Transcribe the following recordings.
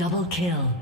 Double kill.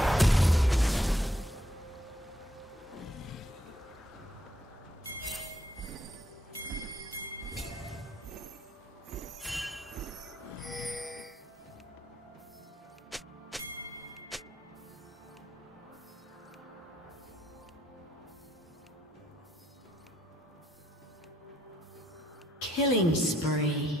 Killing spree.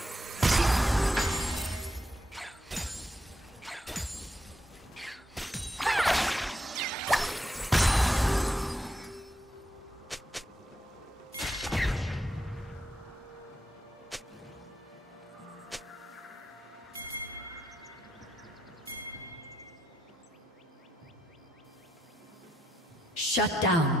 Shut down.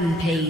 Rampage.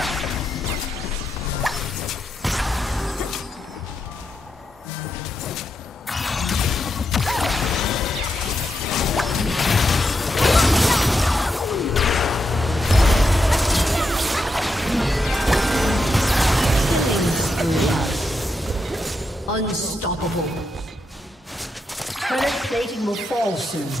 Will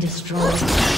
Destroyed.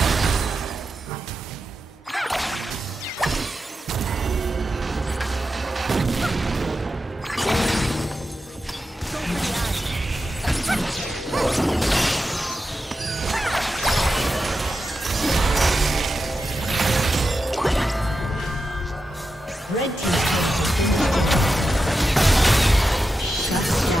Shut down.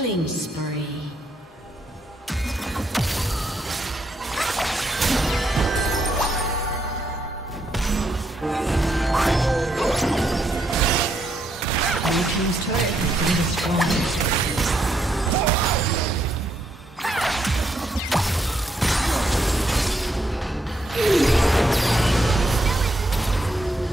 Killing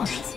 A